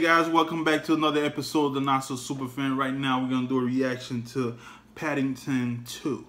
guys, welcome back to another episode of the Not So Super Fan. Right now, we're gonna do a reaction to Paddington 2.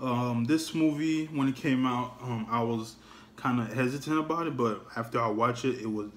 Um, this movie, when it came out, um, I was kind of hesitant about it, but after I watched it, it was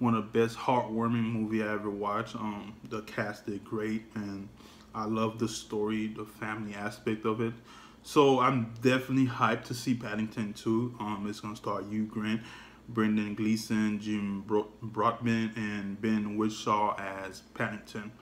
one of the best heartwarming movie I ever watched. Um, the cast did great, and I love the story, the family aspect of it. So I'm definitely hyped to see Paddington 2. Um, it's gonna star Hugh Grant Brendan Gleeson, Jim Broadbent, and Ben Whishaw as Paddington.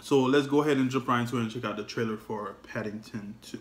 So let's go ahead and jump right into it and check out the trailer for Paddington 2.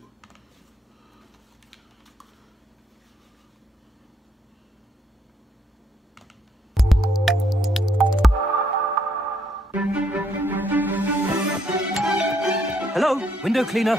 Hello, window cleaner.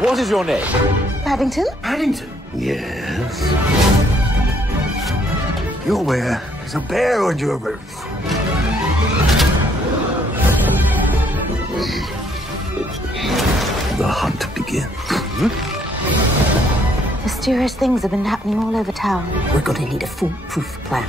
What is your name? Paddington? Paddington? Yes. You're where there's a bear on your roof. The hunt begins. Mysterious things have been happening all over town. We're gonna need a foolproof plan.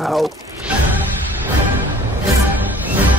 Ow.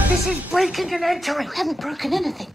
This is breaking and entering. We haven't broken anything.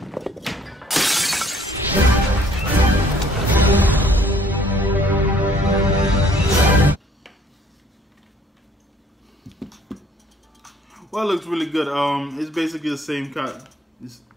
Well, it looks really good. Um, it's basically the same kind.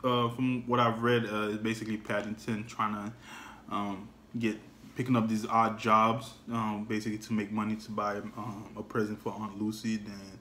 Uh, from what I've read, uh, it's basically Paddington trying to um, get picking up these odd jobs, um, basically to make money to buy um, a present for Aunt Lucy. Then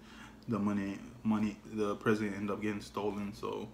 the money, money, the present end up getting stolen. So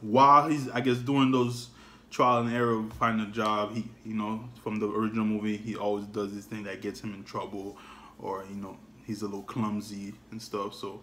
while he's, I guess, doing those trial and error of finding a job, he, you know, from the original movie, he always does this thing that gets him in trouble, or you know, he's a little clumsy and stuff. So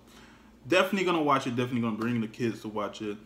definitely gonna watch it. Definitely gonna bring the kids to watch it.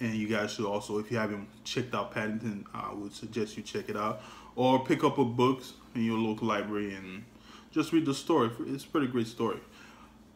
And you guys should also, if you haven't checked out Paddington, I would suggest you check it out. Or pick up a book in your local library and just read the story. It's a pretty great story.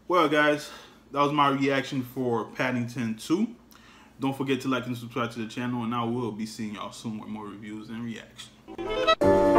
Well, guys, that was my reaction for Paddington 2. Don't forget to like and subscribe to the channel, and I will be seeing y'all soon with more reviews and reactions.